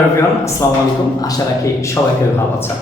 আসসালামু আলাইকুম। আশা রাখি সবাই খুবই ভালো আছেন।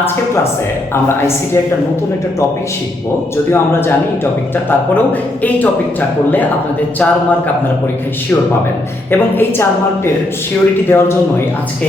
আজকের ক্লাসে আমরা আইসিটি একটা নতুন একটা টপিক শিখব। যদিও আমরা জানি এই টপিকটা তারপরেও এই টপিকটা করলে আপনাদের চার মার্ক আপনারা পরীক্ষায় শিওর পাবেন। এবং এই চার মার্কের শিওরিটি দেওয়ার জন্যই আজকে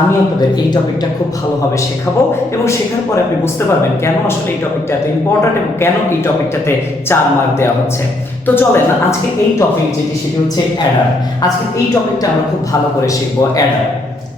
আমি আপনাদের এই টপিকটা খুব ভালোভাবে শেখাবো। এবং শেখার পরে আপনি বুঝতে পারবেন কেন আসলে এই টপিকটা এত ইম্পর্ট্যান্ট এবং কেন এই টপিকটাতে চার মার্ক দেওয়া হচ্ছে। তো চলেন, আজকে এই টপিক যেটি সেটি হচ্ছে অ্যাডার আজকে এই টপিকটা আমরা খুব ভালো করে শিখব অ্যাডার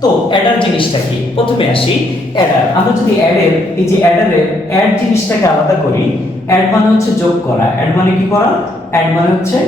তো অ্যাডার জিনিসটা কি? প্রথমে আসি অ্যাডার আমরা যদি অ্যাডের এই যে অ্যাডারের অ্যাড জিনিসটাকে আলাদা করি অ্যাড মানে হচ্ছে যোগ করা। অ্যাড মানে কি করা? অ্যাড মানে হচ্ছে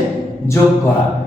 যোগ করা।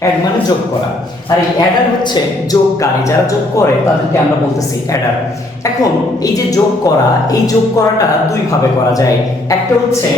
অ্যাড মানে যোগ করা। আর এই অ্যাডার হচ্ছে যোগকারী। যারা যোগ করে, তাদেরকে আমরা বলতেছি অ্যাডার এখন, এই যে যোগ করা, এই যোগ করাটা দুই ভাবে করা যায়। একটা হচ্ছে,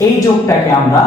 এই যোগটাকে আমরা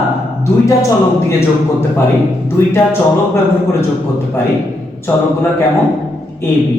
দুইটা চলক দিয়ে যোগ করতে পারি, দুইটা চলক ব্যবহার করে যোগ করতে পারি। চলকগুলো কেমন? এ বি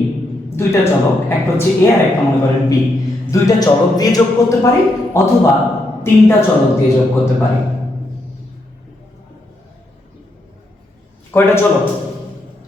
দুইটা চলক একটা হচ্ছে এ আর একটা মনে করেন বি দুইটা চলক দিয়ে যোগ করতে পারি অথবা তিনটা চলক দিয়ে যোগ করতে পারি। কয়টা চলক?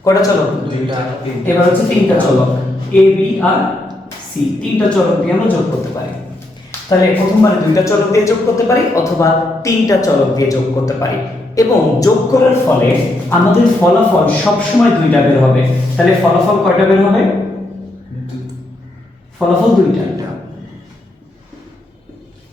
কয়টা চলক? দুইটা তিনটা। এবার হচ্ছে তিনটা চলক। এ বি আর সি তিনটা চলক দিয়ে আমরা যোগ করতে পারি। তাহলে প্রথমবারে দুইটা চলক দিয়ে যোগ করতে পারি অথবা তিনটা চলক দিয়ে যোগ করতে পারি। এবং যোগ করার ফলে আমাদের ফলাফল সবসময় দুইটা বের হবে। তাহলে ফলাফল কয়টা বের হবে? ফলাফল দুইটা।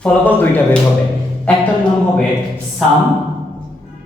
ফলাফল দুইটা বের হবে। একটার নাম হবে সাম,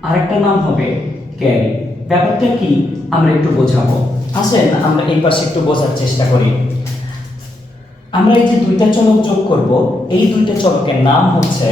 আরেকটার নাম হবে ক্যারি। ব্যাপারটা কি? আমরা একটু বোঝাবো। আসেন, আমরা এই পাশে একটু বোঝার চেষ্টা করি। আমরা এই যে দুইটা চলক যোগ করব, এই দুইটা চলকের নাম হচ্ছে,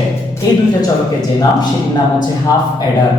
এই দুইটা চলকের যে নাম, সেটির নাম হচ্ছে হাফ অ্যাডার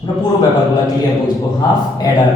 আমরা পুরো ব্যাপারগুলো ক্লিয়ার বুঝব হাফ অ্যাডার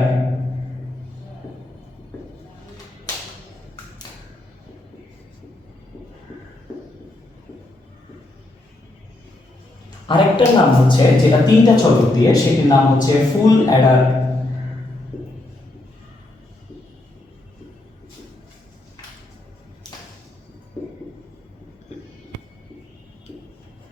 আরেকটার নাম হচ্ছে, যেটা তিনটা চলক দিয়ে, সেটির নাম হচ্ছে ফুল অ্যাডার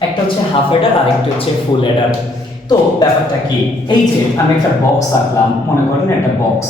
একটা হচ্ছে হাফ এডার আর একটা হচ্ছে ফুল এডার তো ব্যাপারটা কি? এই যে আমি একটা বক্স আঁকলাম, মনে করেন একটা বক্স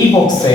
এই বক্সে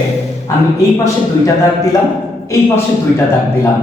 আমি এই পাশে দুইটা দাগ দিলাম, এই পাশে দুইটা দাগ দিলাম।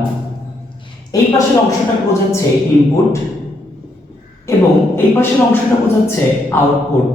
এই পাশের অংশটা বোঝাচ্ছে ইনপুট এবং এই পাশের অংশটা বোঝাচ্ছে আউটপুট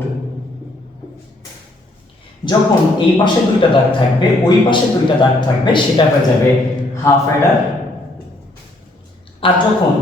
যখন এই পাশে দুইটা দাগ থাকবে, ওই পাশে দুইটা দাগ থাকবে, সেটা হয়ে যাবে হাফ অ্যাডার আর যখন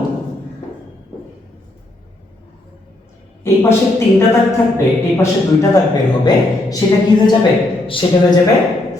এই পাশে তিনটা দাগ থাকবে এই পাশে দুইটা দাগ বের হবে সেটা কি হয়ে যাবে? সেটা হয়ে যাবে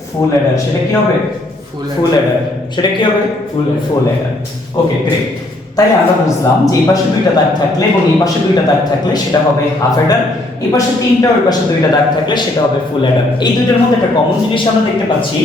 ফুল অ্যাডার সেটা কি হবে? ফুল অ্যাডার সেটা কি হবে? ফুল ফুল অ্যাডার ওকে গ্রেট তাই আমরা বুঝলাম যে এই পাশে দুইটা দাগ থাকলে এবং এই পাশে দুইটা দাগ থাকলে সেটা হবে হাফ অ্যাডার এই পাশে তিনটা ওই পাশে দুইটা দাগ থাকলে সেটা হবে ফুল অ্যাডার এই দুইটার মধ্যে একটা কমন জিনিস আমরা দেখতে পাচ্ছি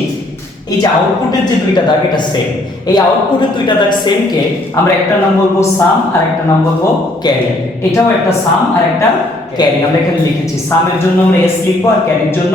এই যে আউটপুটের যে দুইটা দাগ, এটা সেম এই আউটপুটের দুইটা দাগ সেম কে আমরা একটা নাম বলব সাম আর একটা নাম বলব ক্যারি এটাও একটা সাম আর একটা ক্যারি আমরা এখানে লিখেছি সামের জন্য আমরা এস লিখব আর ক্যারির জন্য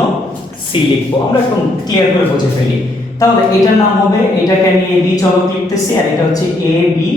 সি লিখব। আমরা একদম ক্লিয়ার করে বুঝে ফেলি। তাহলে এটার নাম হবে, এটাকে আমি এ বি চলক লিখতেছি আর এটা হচ্ছে এ বি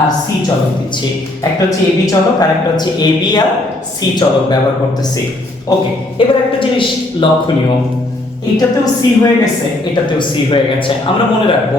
আর সি চলক দিচ্ছি। একটা হচ্ছে এ বি চলক আর একটা হচ্ছে এ বি আর সি চলক ব্যবহার করতেছি। ওকে এবার একটা জিনিস লক্ষণীয়। এইটাতেও সি হয়ে গেছে, এটাতেও সি হয়ে গেছে। আমরা মনে রাখব,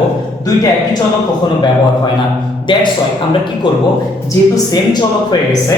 দুইটা একই চলক কখনো ব্যবহার হয় না। দ্যাটস ওয়াই আমরা কি করব, যেহেতু সেম চলক হয়ে গেছে,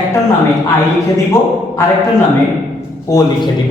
একটার নামে আই লিখে দিব আর একটার নামে ও লিখে দিব।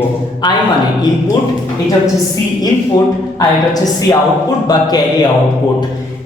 আই মানে ইনপুট এটা হচ্ছে সি ইনপুট আর এটা হচ্ছে সি আউটপুট বা ক্যারি আউটপুট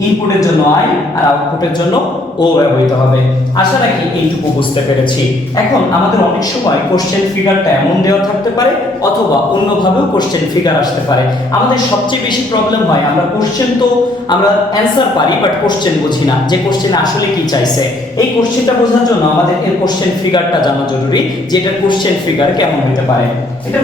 ইনপুটের জন্য আই আর আউটপুটের জন্য ও ব্যবহৃত হবে। আশা রাখি এইটুকু বুঝতে পেরেছি। এখন আমাদের অনেক সময় কোশ্চেন ফিগারটা এমন দেওয়া থাকতে পারে, অথবা অন্যভাবেও কোশ্চেন ফিগার আসতে পারে। আমাদের সবচেয়ে বেশি প্রবলেম হয়, আমরা কোশ্চেন তো আমরা অ্যান্সার পারি বাট কোশ্চেন বুঝি না। যে কোশ্চেন আসলে কি চাইছে? এই কোশ্চেনটা বোঝার জন্য আমাদের এর কোশ্চেন ফিগারটা জানা জরুরি যে এটার কোশ্চেন ফিগার কেমন হতে পারে। এটার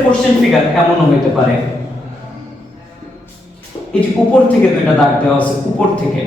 কোশ্চেন ফিগার এমনও হতে পারে? এই যে উপর থেকে দুইটা দাগ দেওয়া আছে, উপর থেকে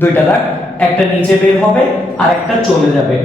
দুইটা দাগ। একটা নিচে বের হবে, আর একটা চলে যাবে।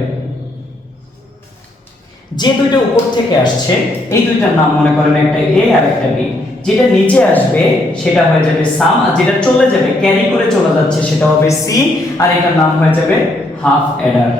যে দুইটা উপর থেকে আসছে, এই দুইটার নাম মনে করেন একটা এ আর একটা বি যেটা নিচে আসবে, সেটা হয়ে যাবে সাম আর যেটা চলে যাবে ক্যারি করে চলে যাচ্ছে, সেটা হবে সি আর এটার নাম হয়ে যাবে হাফ অ্যাডার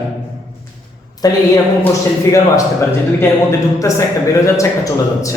তাহলে এরকম কোশ্চেন ফিগারও আসতে পারে যে দুইটার মধ্যে ঢুকতেছে, একটা বেরো যাচ্ছে, একটা চলে যাচ্ছে।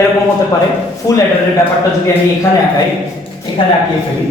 এরকম হতে পারে। ফুল অ্যাডারের ব্যাপারটা যদি আমি এখানে আঁকাই, এখানে আঁকিয়ে ফেলি।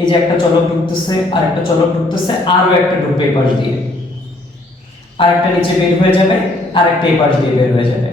এই যে একটা চলক ঢুকতেছে আর একটা চলক ঢুকতেছে, আরও একটা ঢুকবে এই পাশ দিয়ে। আর একটা নিচে বের হয়ে যাবে আর একটা এই পাশ দিয়ে বের হয়ে যাবে।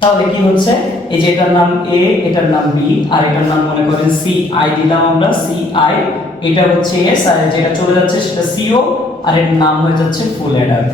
তাহলে কি হচ্ছে? এই যে এটার নাম এ এটার নাম বি আর এটার নাম মনে করেন সি আই দিলাম আমরা সি আই এটা হচ্ছে এস আর যেটা চলে যাচ্ছে, সেটা সিও আর এর নাম হয়ে যাচ্ছে ফুল অ্যাডার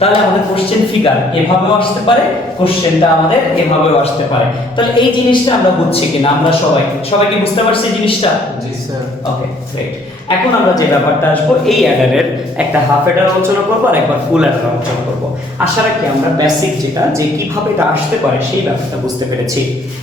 তাহলে আমাদের কোশ্চেন ফিগার এভাবেও আসতে পারে কোশ্চেনটা আমাদের এভাবেও আসতে পারে। তাহলে এই জিনিসটা আমরা বুঝছি কিনা? আমরা সবাই সবাই কি বুঝতে পারছি জিনিসটা? জি স্যার। ওকে গ্রেট এখন আমরা যে ব্যাপারটা আসব এই অ্যাডারের একটা হাফ অ্যাডার আলোচনা করব আর একবার ফুল অ্যাডার আলোচনা করব। আশা রাখি আমরা বেসিক যেটা যে কীভাবে এটা আসতে পারে সেই ব্যাপারটা বুঝতে পেরেছি।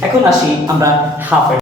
এখন আসি আমরা হাফ